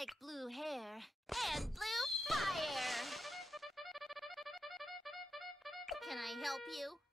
like blue hair and blue fire. Can I help you?